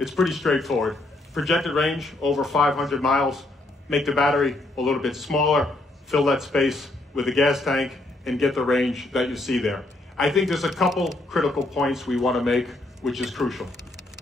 It's pretty straightforward. Projected range over 500 miles. Make the battery a little bit smaller, fill that space with a gas tank, and get the range that you see there. I think there's a couple critical points we want to make, which is crucial.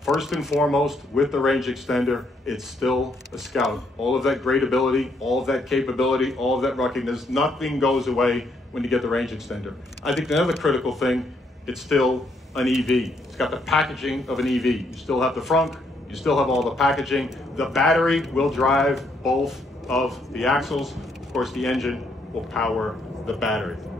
First and foremost, with the range extender, it's still a Scout. All of that great ability, all of that capability, all of that ruggedness, nothing goes away when you get the range extender. I think another critical thing, it's still an EV. It's got the packaging of an EV. You still have the frunk, you still have all the packaging. The battery will drive both of the axles. Of course, the engine will power the battery.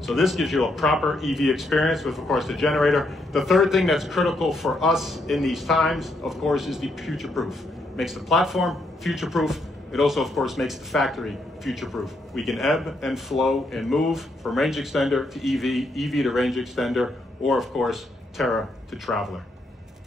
So this gives you a proper EV experience with, of course, the generator. The third thing that's critical for us in these times, of course, is the future-proof. Makes the platform future-proof. It also, of course, makes the factory future-proof. We can ebb and flow and move from range extender to EV, EV to range extender, or, of course, Terra to Traveler.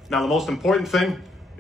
Now, the most important thing